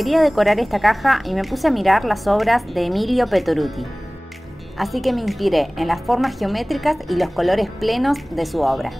quería decorar esta caja y me puse a mirar las obras de Emilio Petoruti. Así que me inspiré en las formas geométricas y los colores plenos de su obra.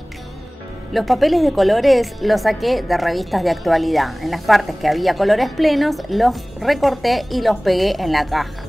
Los papeles de colores los saqué de revistas de actualidad. En las partes que había colores plenos los recorté y los pegué en la caja.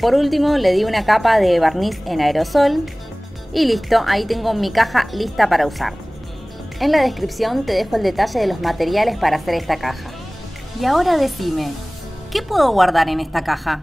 Por último le di una capa de barniz en aerosol y listo, ahí tengo mi caja lista para usar. En la descripción te dejo el detalle de los materiales para hacer esta caja. Y ahora decime, ¿qué puedo guardar en esta caja?